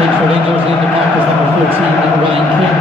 change for England in the mark is number 14, Ryan King.